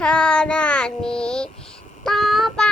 ขนาดนี้ ต่อไป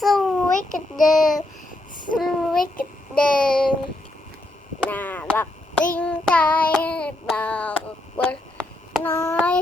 สวยกันเดิมสวยกันเดิมน่ารักจริงใจบอกว่าน้อย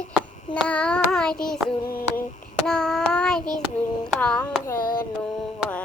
น้อยที่สุดน้อยที่สุดของเธอหนูว่า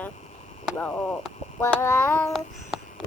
บอกว่า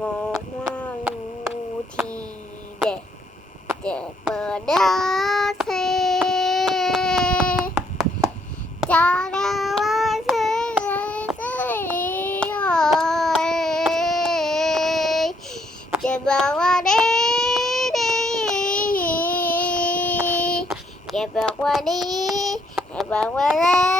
บอกว่ารู้ทีเด็ดเปิดเซจะได้ ว่าเธอจะบอกว่าดีดีจะบอกว่า